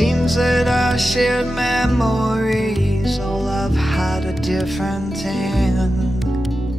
Seems that our shared memories all have had a different end.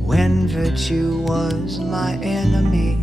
When virtue was my enemy,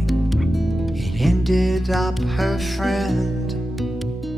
it ended up her friend.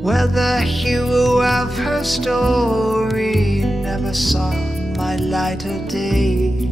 The hero of her story never saw my lighter day.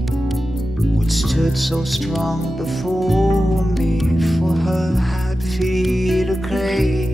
What stood so strong before me for her had feet of clay.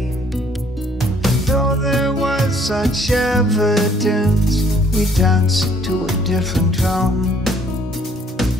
Such evidence, we dance to a different drum.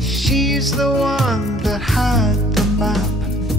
She's the one that had the map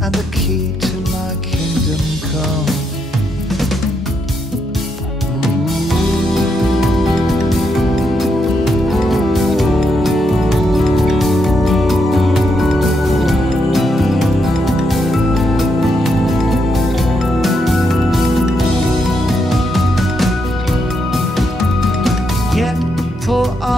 and the key to my kingdom come.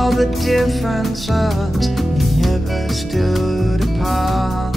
All the differences, we never stood apart.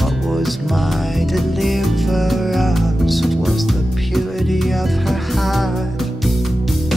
What was my deliverance was the purity of her heart.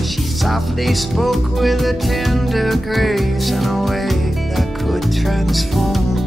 She softly spoke with a tender grace in a way that could transform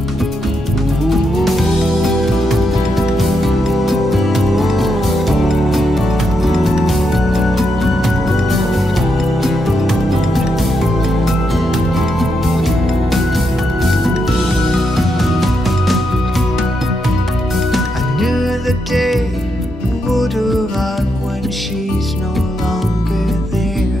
she's no longer there.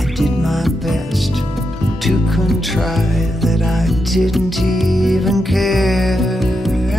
I did my best to contrive that I didn't even care.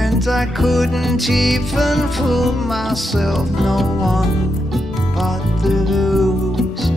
And I couldn't even fool myself, no one but the lose.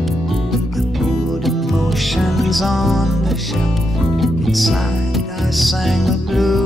I put emotions on the shelf. Inside I sang the blues.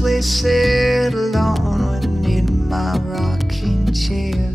Mostly sit alone when in my rocking chair.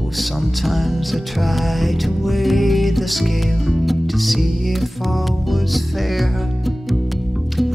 Oh, sometimes I try to weigh the scale to see if all was fair.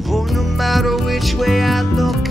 Oh, no matter which way I look